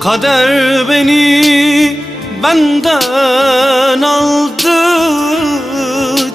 Kader beni benden aldı.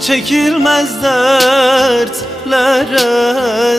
Çekilmez dertlere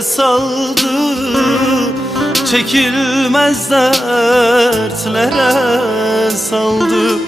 saldı. Çekilmez dertlere saldı.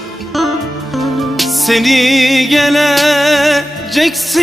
Seni geleceksin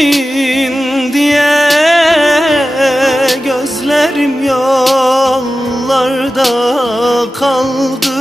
kaldı.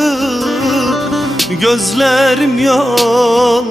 Gözlerim yollarda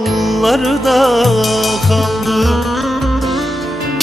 kaldı.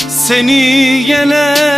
Seni geleceksin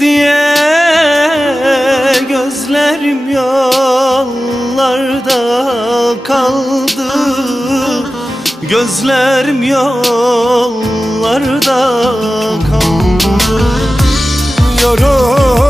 diye Gözlerim yollarda kaldı. Gözlerim yollarda kaldı. Yaralıyam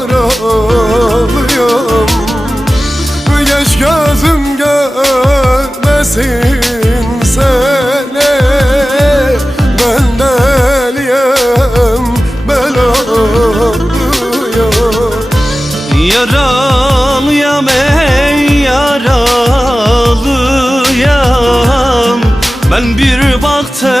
Ben bir bakte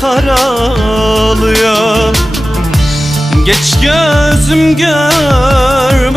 karalıyam Geç gözüm görmesin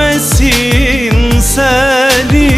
seni.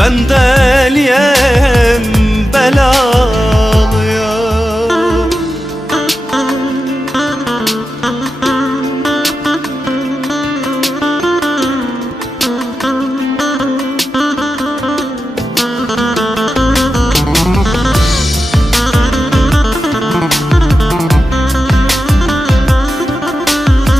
Ben deliyem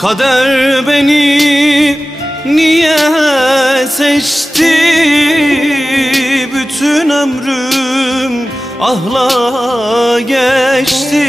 Kader beni niye seçti? Bütün ömrüm ahla geçti.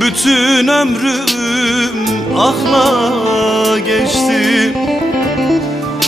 Bütün ömrüm ahla geçti.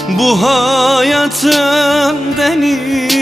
Bu hayatın denizinde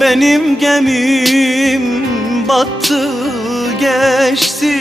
Benim gemim geçti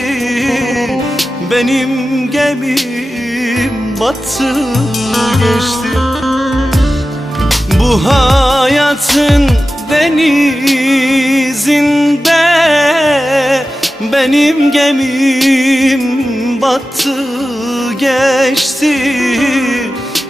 Benim gemim battı geçti Bu hayatın denizinde Benim gemim battı geçti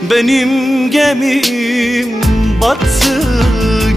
Benim gemim battı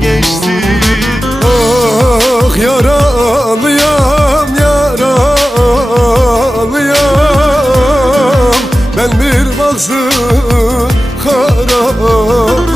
geçti Ah yaralıyam yaralıyam Ben bir baksı karalıyam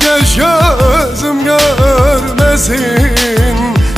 Geç gözüm görmesin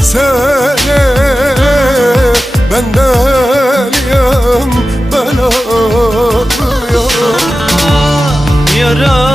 seni. Ben deliyim belalıyam Yaralıyam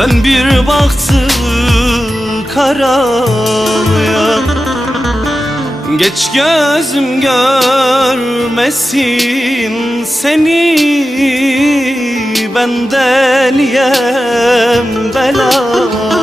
Ben bir baktı karalıyam Geç gözüm görmesin seni Ben deliyem belalıyam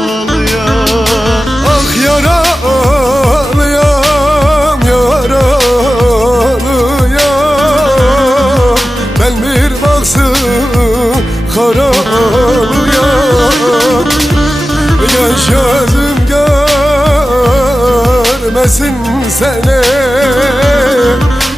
vermesin seni.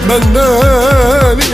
Ben deliyim